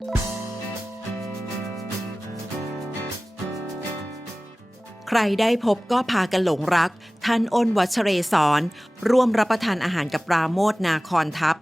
ใครได้พบก็พากันหลงรัก ท่านอ้นวัชเรศรร่วมรับประทานอาหารกับปราโมทนาคอนทัพ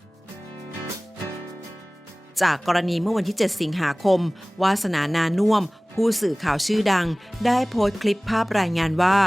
จากกรณีเมื่อวันที่ 7 สิงหาคม วาสนานานุ่ม ผู้สื่อข่าวชื่อดัง ได้โพสต์คลิปภาพรายงานว่า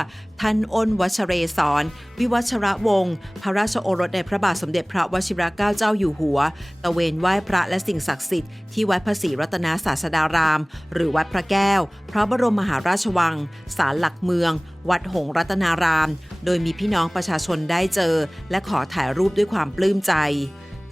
ท่านอ้นวัชเรศร วิวัชระวงศ์พระราชโอรสในพระบาทสมเด็จพระวชิรเกล้าเจ้าอยู่หัว ตะเวนไหว้พระและสิ่งศักดิ์สิทธิ์ที่วัดพระศรีรัตนศาสดาราม หรือวัดพระแก้ว พระบรมมหาราชวัง ศาลหลักเมือง วัดหงรัตนาราม โดยมีพี่น้องประชาชนได้เจอ และขอถ่ายรูปด้วยความปลื้มใจ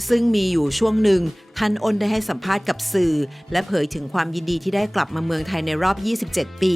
ซึ่งมีอยู่ช่วงหนึ่ง ท่านอ้นได้ให้สัมภาษณ์กับสื่อ และเผยถึงความยินดีที่ได้กลับมาเมืองไทยในรอบ 27 ปี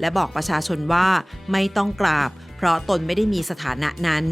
และบอกประชาชนว่าไม่ต้องกราบ เพราะตนไม่ได้มีสถานะนั้น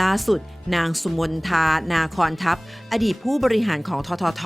ล่าสุด นางสุมนทา นาคอนทัพ อดีตผู้บริหารของททท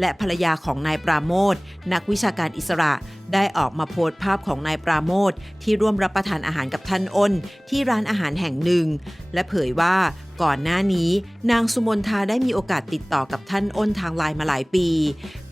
และภรรยาของนายปราโมท นักวิชาการอิสระ ได้ออกมาโพสต์ภาพของนายปราโมทที่ร่วมรับประทานอาหารกับท่านอ้น ที่ร้านอาหารแห่งหนึ่ง และเผยว่าก่อนหน้านี้ นางสุมนทาได้มีโอกาสติดต่อกับท่านอ้นทางไลน์มาหลายปี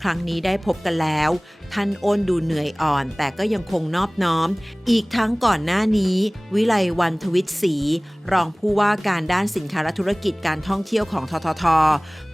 ครั้งนี้ได้พบกันแล้ว ท่านอ้นดูเหนื่อยอ่อน แต่ก็ยังคงนอบน้อม อีกทั้งก่อนหน้านี้ วิไลวันทวิตศรีรองผู้ว่าการด้านสินค้าและธุรกิจการท่องเที่ยวของททท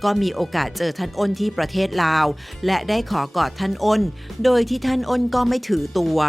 ก็มีโอกาสเจอท่านอ้นที่ประเทศลาว และได้ขอกอดท่านอ้น โดยที่ท่านอ้นกก็ไม่ถือตัว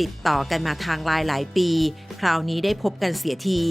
ติดต่อกันมาทางไลน์หลายปี คราวนี้ได้พบกันเสียที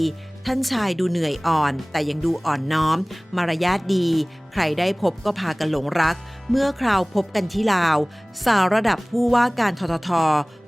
ท่านชายดูเหนื่อยอ่อน แต่ยังดูอ่อนน้อม มารยาทดี ใครได้พบก็พากันหลงรัก เมื่อคราวพบกันที่ลาว สาวระดับผู้ว่าการททท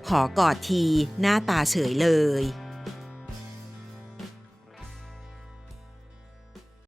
ขอกอดที หน้าตาเฉยเลย